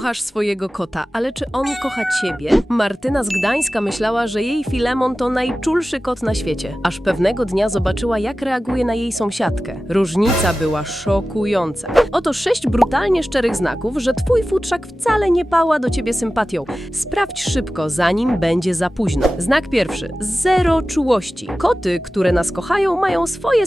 Kochasz swojego kota, ale czy on kocha ciebie? Martyna z Gdańska myślała, że jej Filemon to najczulszy kot na świecie, aż pewnego dnia zobaczyła, jak reaguje na jej sąsiadkę. Różnica była szokująca. Oto sześć brutalnie szczerych znaków, że twój futrzak wcale nie pała do ciebie sympatią. Sprawdź szybko, zanim będzie za późno. Znak pierwszy. Zero czułości. Koty, które nas kochają, mają swoje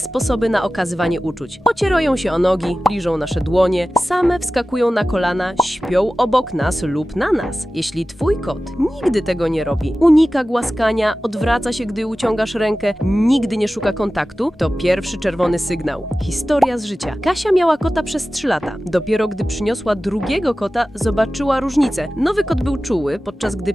sposoby na okazywanie uczuć. Ocierają się o nogi, liżą nasze dłonie, same wskakują na kolana, śpią obok nas lub na nas. Jeśli twój kot nigdy tego nie robi, unika głaskania, odwraca się, gdy uciągasz rękę, nigdy nie szuka kontaktu, to pierwszy czerwony sygnał. Historia z życia. Kasia miała kota przez 3 lata. Dopiero gdy przyniosła drugiego kota, zobaczyła różnicę. Nowy kot był czuły, podczas gdy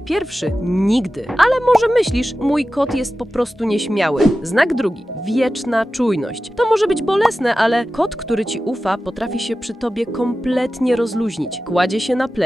pierwszy nigdy. Ale może myślisz, mój kot jest po prostu nieśmiały. Znak drugi. Wieczna czujność. To może być bolesne, ale kot, który ci ufa, potrafi się przy tobie kompletnie rozluźnić. Kładzie się na plecach,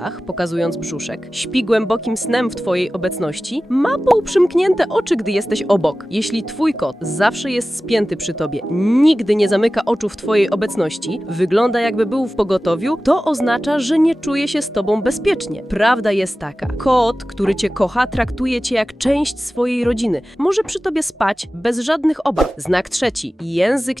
pokazując brzuszek, śpi głębokim snem w twojej obecności, ma półprzymknięte oczy, gdy jesteś obok. Jeśli twój kot zawsze jest spięty przy tobie, nigdy nie zamyka oczu w twojej obecności, wygląda jakby był w pogotowiu, to oznacza, że nie czuje się z tobą bezpiecznie. Prawda jest taka. Kot, który cię kocha, traktuje cię jak część swojej rodziny. Może przy tobie spać bez żadnych obaw. Znak trzeci. Język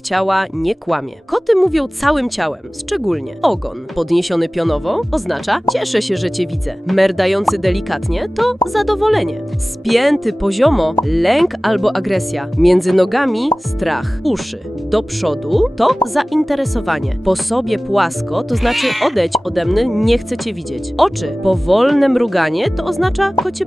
ciała nie kłamie. Koty mówią całym ciałem, szczególnie ogon. Podniesiony pionowo oznacza cieszę się, że cię widzę. Merdający delikatnie to zadowolenie. Spięty poziomo lęk albo agresja. Między nogami strach. Uszy do przodu to zainteresowanie. Po sobie płasko to znaczy odejdź ode mnie, nie chcę cię widzieć. Oczy powolne mruganie to oznacza kocie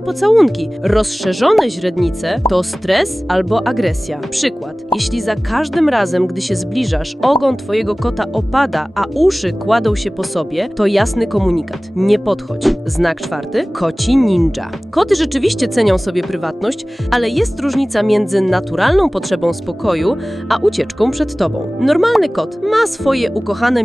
pocałunki. Rozszerzone źrenice to stres albo agresja. Przykład. Jeśli za każdym razem, gdy się zbliżasz, ogon twojego kota opada, a uszy kładą się po sobie, to jasny komunikat. Nie podchodź. Znak czwarty. Koci ninja. Koty rzeczywiście cenią sobie prywatność, ale jest różnica między naturalną potrzebą spokoju, a ucieczką przed tobą. Normalny kot ma swoje ukochane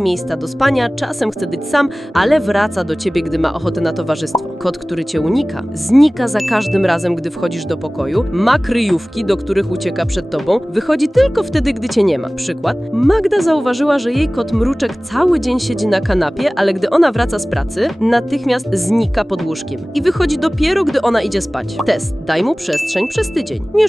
miejsca do spania, czasem chce być sam, ale wraca do ciebie, gdy ma ochotę na towarzystwo. Kot, który cię unika, znika za każdym razem, gdy wchodzisz do pokoju, ma kryjówki, do których ucieka przed tobą, wychodzi tylko wtedy, gdy cię nie ma. Przykład. Magda zauważyła, że jej kot mruczek cały dzień siedzi na kanapie, ale gdy ona wraca z pracy, natychmiast znika pod łóżkiem i wychodzi dopiero, gdy ona idzie spać. Test. Daj mu przestrzeń przez tydzień. Nie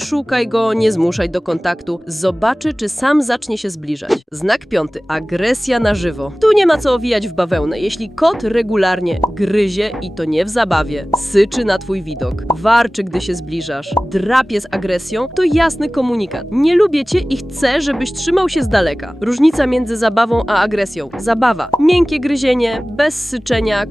szukaj go, nie zmuszaj do kontaktu. Zobaczy, czy sam zacznie się zbliżać. Znak piąty. Agresja na żywo. Tu nie ma co owijać w bawełnę. Jeśli kot regularnie gryzie i to nie w zabawie, syczy na twój widok, warczy, gdy się zbliżasz, drapie z agresją, to jasny komunikat. Nie lubię cię i chcę, żebyś trzymał się z daleka. Różnica między zabawą a agresją. Zabawa. Miękkie gryzienie, bez syczenia,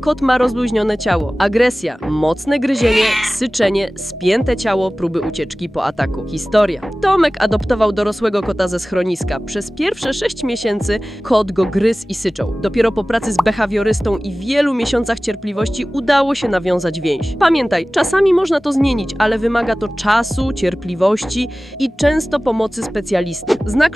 kot ma rozluźnione ciało. Agresja. Mocne gryzienie, syczenie, spięte ciało, próby ucieczki po ataku. Historia. Tomek adoptował dorosłego kota ze schroniska. Przez pierwsze 6 miesięcy kot go gryzł i syczał. Dopiero po pracy z behawiorystą i wielu miesiącach cierpliwości udało się nawiązać więź. Pamiętaj, czasami można to zmienić, ale wymaga to czasu, cierpliwości i często pomocy specjalisty. Znak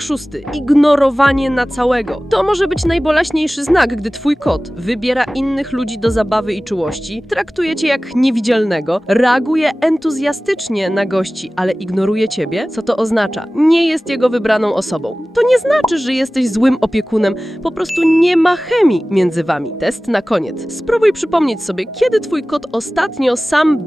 szósty. Ignorowanie na całego. To może być najboleśniejszy znak, gdy twój kot wybiera innych ludzi do zabawy i czułości, traktuje cię jak niewidzialnego, reaguje entuzjastycznie na gości, ale ignoruje ciebie. Co to oznacza? Nie jest jego wybraną osobą. To nie znaczy, że jesteś złym opiekunem, po prostu nie ma chemii między wami. Test na koniec. Spróbuj przypomnieć sobie, kiedy twój kot ostatnio sam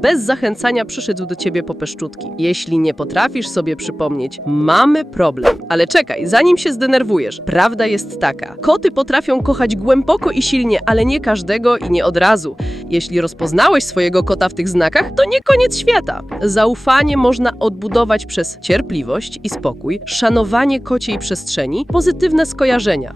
bez zachęcania przyszedł do ciebie po peszczutki. Jeśli nie potrafisz sobie przypomnieć, mamy problem. Ale czekaj, zanim się zdenerwujesz, prawda jest taka. Koty potrafią kochać głęboko i silnie, ale nie każdego i nie od razu. Jeśli rozpoznałeś swojego kota w tych znakach, to nie koniec świata. Zaufanie można odbudować przez cierpliwość i spokój, szanowanie kociej przestrzeni, pozytywne skojarzenia,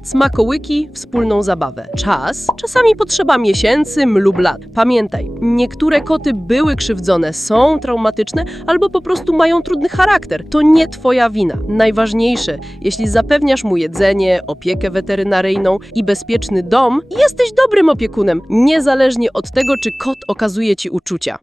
smakołyki, wspólną zabawę. Czas czasami potrzeba miesięcy lub lat. Pamiętaj, niektóre koty były krzywdzone, są traumatyczne albo po prostu mają trudny charakter. To nie twoja wina. Najważniejsze, jeśli zapewniasz mu jedzenie, opiekę weterynaryjną i bezpieczny dom, jesteś dobrym opiekunem, niezależnie od tego, czy kot okazuje ci uczucia.